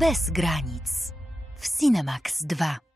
bez granic w Cinemax 2.